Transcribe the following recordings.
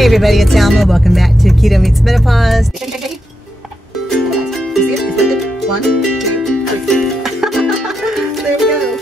Hey everybody, it's Alma. Welcome back to Keto Meets Menopause. You see it? One, two, three. there we go.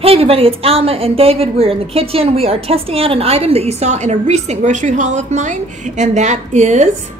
Hey everybody, it's Alma and David. We're in the kitchen. We are testing out an item that you saw in a recent grocery haul of mine, and that is,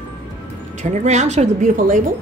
turn it around, show the beautiful label.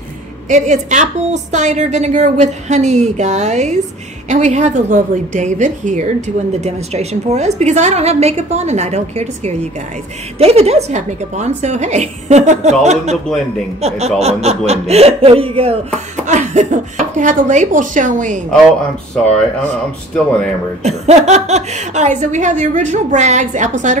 It is apple cider vinegar with honey, guys. And we have the lovely David here doing the demonstration for us because I don't have makeup on and I don't care to scare you guys. David does have makeup on, so hey. it's all in the blending. It's all in the blending. there you go. I have to have the label showing. Oh, I'm sorry. I'm, I'm still an amateur. all right, so we have the original Bragg's apple cider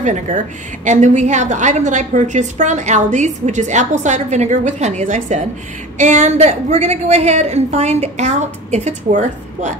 vinegar, and then we have the item that I purchased from Aldi's, which is apple cider vinegar with honey, as I said. And we're going to go ahead and find out if it's worth what?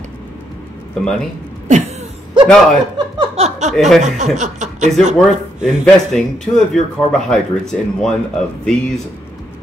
The money? no. is it worth investing two of your carbohydrates in one of these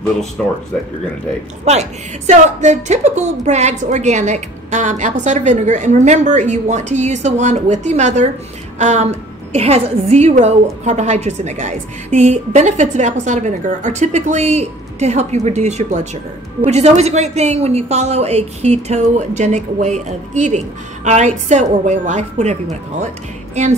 little snorts that you're going to take? Right. So the typical Bragg's organic um, apple cider vinegar, and remember, you want to use the one with the mother. Um, it has zero carbohydrates in it, guys. The benefits of apple cider vinegar are typically to help you reduce your blood sugar, which is always a great thing when you follow a ketogenic way of eating. All right, so, or way of life, whatever you want to call it. And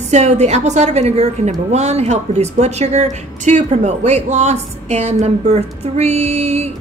so the apple cider vinegar can, number one, help reduce blood sugar, two, promote weight loss, and number three,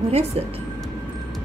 what is it?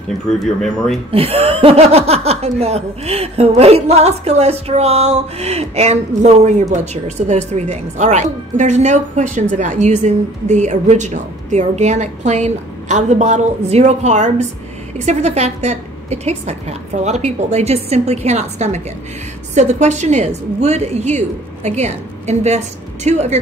Improve your memory? no. Weight loss, cholesterol, and lowering your blood sugar. So those three things. All right. There's no questions about using the original, the organic, plain, out of the bottle, zero carbs, except for the fact that it tastes like crap for a lot of people. They just simply cannot stomach it. So the question is, would you, again, invest two of your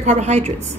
carbohydrates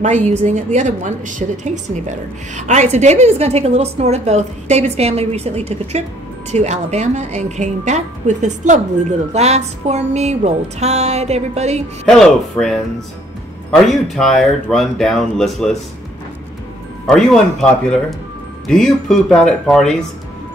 by using the other one should it taste any better. All right, so David is going to take a little snort of both. David's family recently took a trip to Alabama and came back with this lovely little glass for me. Roll Tide, everybody. Hello, friends. Are you tired, run down, listless? Are you unpopular? Do you poop out at parties?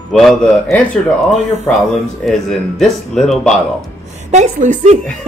Well, the answer to all your problems is in this little bottle. Thanks, Lucy.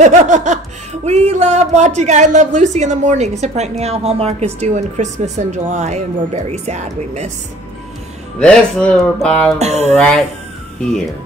we love watching I Love Lucy in the morning, except right now Hallmark is doing Christmas in July, and we're very sad we miss. This little bottle right here.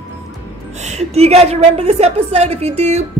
Do you guys remember this episode? If you do,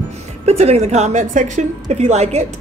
put something in the comment section if you like it.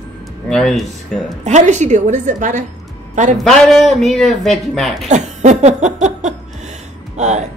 I'm just gonna. How does she do it? What is it? Vita? Vita? Vita Mita Vegemac. All right.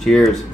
Cheers.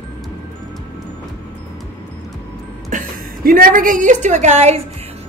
You never get used to it, guys.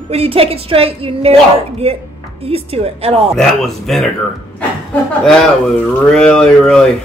When you take it straight, you never Whoa. get used to it at all. That was vinegar. that was really, really,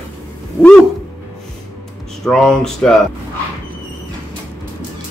woo, strong stuff.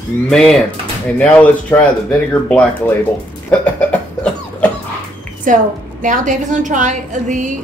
Man, and now let's try the vinegar black label. so now David's gonna try the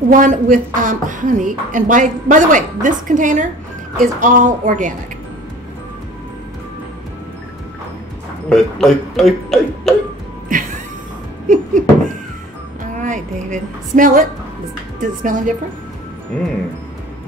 one with um, honey. And by by the way, this container is all organic. All right, David. Smell it. Does it smell any different? Mmm.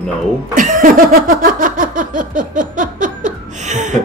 No.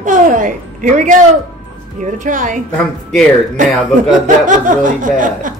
All right, here we go. Give it a try. I'm scared now because that was really bad.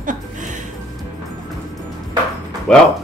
Well,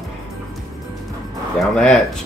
down the hatch.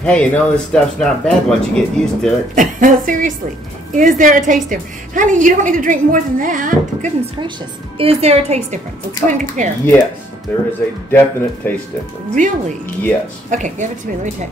Hey, you know, this stuff's not bad once you get used to it. Seriously. Is there a taste difference? Honey, you don't need to drink more than that. Goodness gracious. Is there a taste difference? Let's go ahead and compare. Yes, there is a definite taste difference. Really? Yes. Okay, give it to me. Let me take.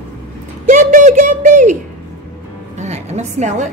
Get me, get me. All right, I'm going to smell it.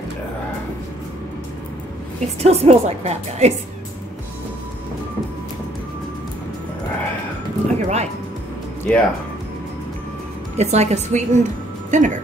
It still smells like crap, guys. Oh, you're right. Yeah. It's like a sweetened vinegar.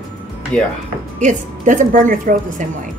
Yeah. It doesn't burn your throat the same way.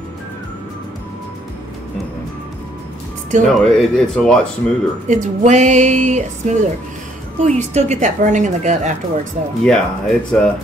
Mm-hmm. Still. No, it, it's a lot smoother. It's way smoother. Oh, you still get that burning in the gut afterwards, though. Yeah, it's a. Uh,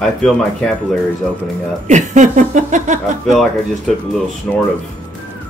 I feel my capillaries opening up. I feel like I just took a little snort of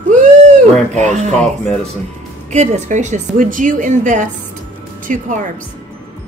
Woo, Grandpa's guys. cough medicine. Goodness gracious! Would you invest two carbs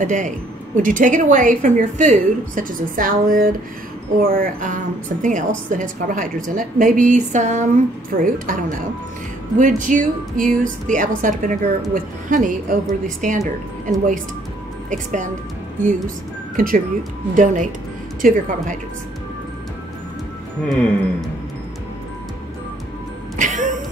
a day? Would you take it away from your food, such as a salad or um, something else that has carbohydrates in it, maybe some fruit, I don't know, would you use the apple cider vinegar with honey over the standard and waste, expend, use, contribute, donate two of your carbohydrates? Hmm.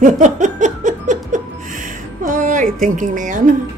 All right, thinking man.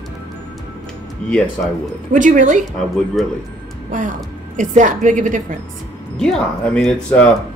Yes, I would. Would you really? I would really. Wow. It's that big of a difference. Yeah, I mean it's uh,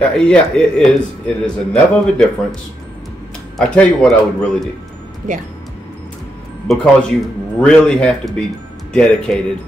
uh, yeah, it is it is enough of a difference. I tell you what I would really do. Yeah. Because you really have to be dedicated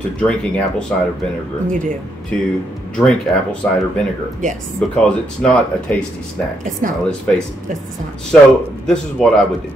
to drinking apple cider vinegar. You do. To drink apple cider vinegar. Yes. Because it's not a tasty snack. It's not. Now, let's face it. That's not. So this is what I would do.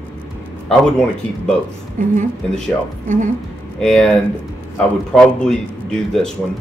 I would want to keep both Mm-hmm. in the shelf, Mm-hmm. and I would probably do this one,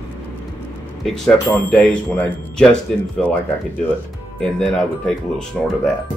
except on days when I just didn't feel like I could do it, and then I would take a little snort of that.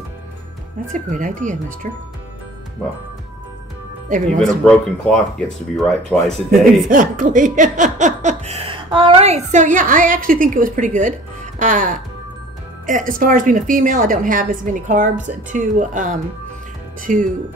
That's a great idea, mister. Well, Every even a broken clock gets to be right twice a day. Exactly. All right. So yeah, I actually think it was pretty good. Uh, as far as being a female, I don't have as many carbs to um, to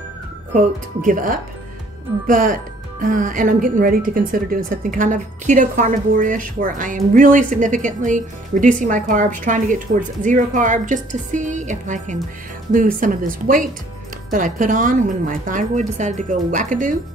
quote give up, but uh, and I'm getting ready to consider doing something kind of keto carnivore-ish, where I am really significantly reducing my carbs, trying to get towards zero carb, just to see if I can lose some of this weight that I put on when my thyroid decided to go wackadoo.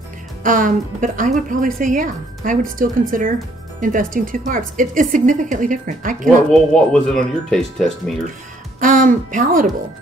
Um, but I would probably say, yeah, I would still consider investing two carbs. It is significantly different. I cannot, well, what was it on your taste test meter? um, palatable.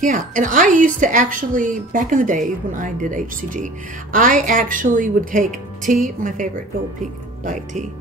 Yeah, and I used to actually back in the day when I did HCG, I actually would take tea, my favorite Gold Peak diet tea,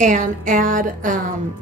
and add um,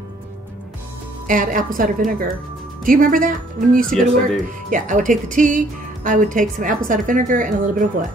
add apple cider vinegar. Do you remember that when you used to Yes, go to work? I do. Yeah, I would take the tea. I would take some apple cider vinegar and a little bit of what?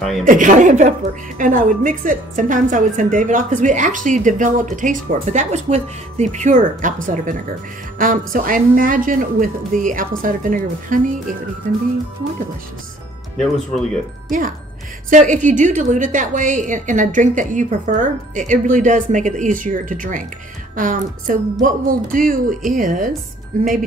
Cayenne. cayenne pepper, and I would mix it. Sometimes I would send David off because we actually developed a taste for it, but that was with the pure apple cider vinegar. Um, so I imagine with the apple cider vinegar with honey, it would even be more delicious. It was really good. Yeah. So if you do dilute it that way in, in a drink that you prefer, it, it really does make it easier to drink. Um, so what we'll do is maybe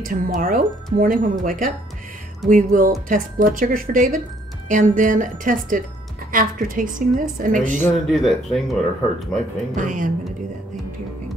tomorrow morning when we wake up, we will test blood sugars for David, and then test it after tasting this and Are you sure. gonna do that thing where it hurts my finger? I am going to do that thing to your finger.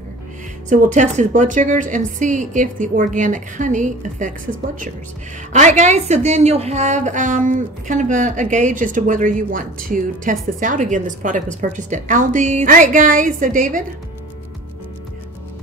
So we'll test his blood sugars and see if the organic honey affects his blood sugars. All right, guys. So then you'll have um, kind of a, a gauge as to whether you want to test this out. Again, this product was purchased at Aldi's. All right, guys. So David,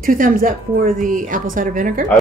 two thumbs up for the apple cider vinegar.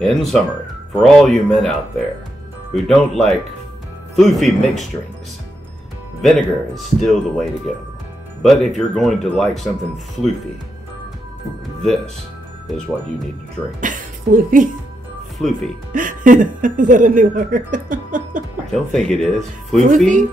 In summary, for all you men out there who don't like floofy mixed drinks, vinegar is still the way to go. But if you're going to like something floofy, this is what you need to drink. Floofy. Floofy. is that a new word? I don't think it is. Floofy?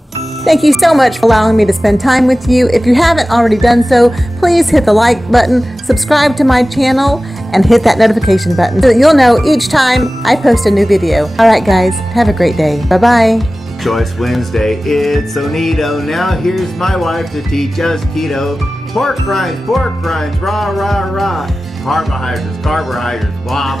Thank you so much for allowing me to spend time with you. If you haven't already done so, please hit the like button, subscribe to my channel, and hit that notification button so that you'll know each time I post a new video. All right, guys, have a great day. Bye bye. Choice Wednesday, it's so neato. Now here's my wife to teach us keto. Pork rinds, pork rinds, rah, rah, rah. Carbohydrates, carbohydrates, blah,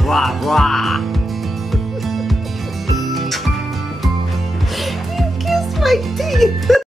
blah, blah. You kissed my teeth.